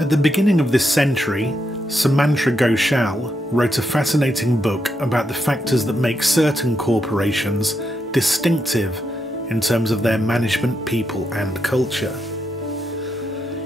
At the beginning of this century, Sumantra Ghoshal wrote a fascinating book about the factors that make certain corporations distinctive in terms of their management, people, and culture.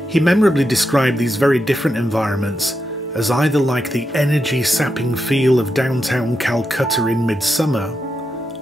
He memorably described these very different environments as either like the energy sapping feel of downtown Calcutta in midsummer,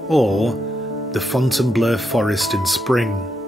or the Fontainebleau forest in spring.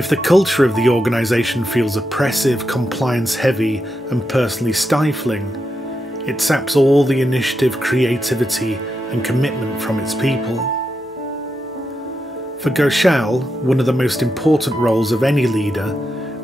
If the culture of the organisation feels oppressive, compliance heavy, and personally stifling, it saps all the initiative, creativity, and commitment from its people. For Ghoshal, one of the most important roles of any leader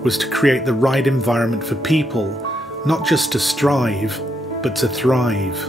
was to create the right environment for people, not just to strive, but to thrive.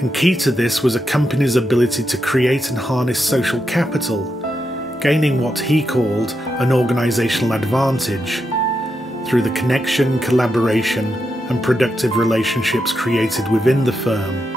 And key to this was a company's ability to create and harness social capital, gaining what he called an organisational advantage through the connection, collaboration, and productive relationships created within the firm.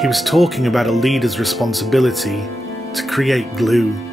He was talking about a leader's responsibility to create glue